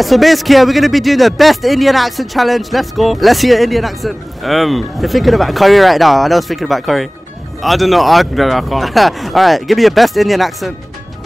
Alright, so basically we're gonna be doing the best Indian accent challenge. Let's go. Let's see your Indian accent. Um, You're thinking about curry right now. I know I was thinking about curry. I don't know. I, I can't. Alright, give me your best Indian accent.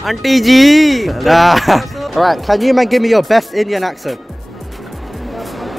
Auntie G. Alright, can you man give me your best Indian accent?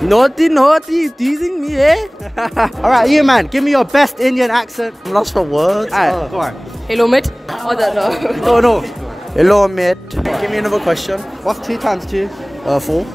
Naughty, naughty, teasing me, eh? Alright, you man, give me your best Indian accent. I'm lost for words. Alright, go on. Hello, mate. Oh, that no. Oh no. Hello, mate. Give me another question. What's two times two? Uh, four.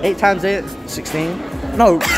Eight times eight? 16. No, 64.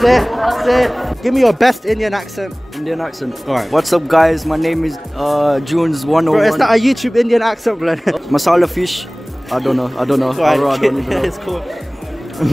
Say, say. Give me your best Indian accent. Indian accent. Alright. What's up, guys? My name is uh, Junes Bro, it's not a YouTube Indian accent, bro. Masala fish. I don't know. I don't know. Go I don't even know. it's cool.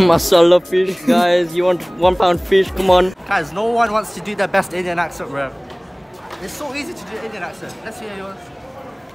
Masala fish, guys. You want one pound fish? Come on. Guys, no one wants to do their best Indian accent, bro. It's so easy to do Indian accent. Let's hear yours.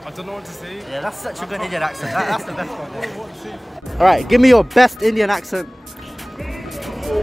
I don't know what to say. Yeah, that's such a good Indian accent. That- that's the best one. Alright, give me your best Indian accent.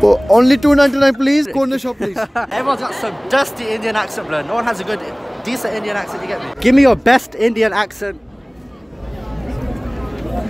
Oh, only 2.99 please. Corner shop please. Everyone's got some dusty Indian accent, bro. No one has a good, decent Indian accent, you get me? Give me your best Indian accent.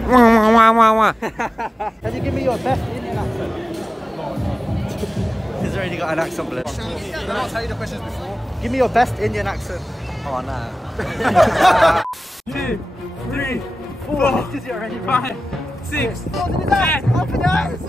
Can you give me your best Indian accent? He's already got an accent, bro. Did I tell you the questions before? Give me your best Indian accent. Oh, nah. Two, three, Four. This is already five, six, oh, ten,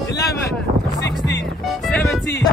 eleven, sixteen, seventeen.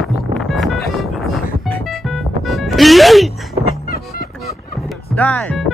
Nine,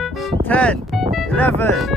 ten, eleven,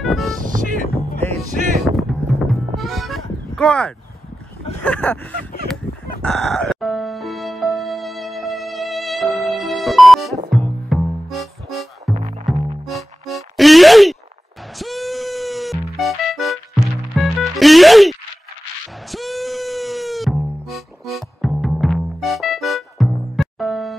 Shit, eight. shit. Go on.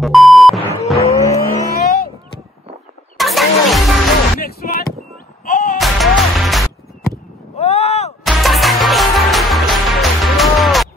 Next one.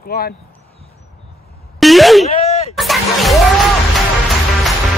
Go on.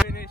Finish.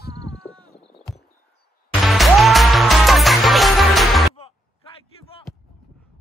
Can't give up.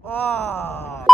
Oh. Oh,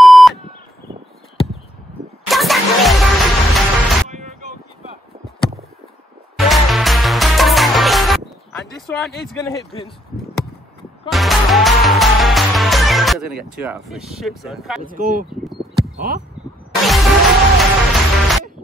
this one is gonna hit pins. He's gonna get two out of three. Shit, son. Let's go. Huh?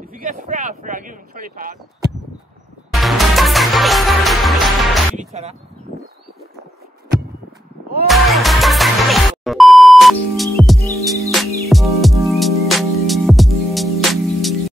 If he gets three out of three, I'll give him 20 pounds.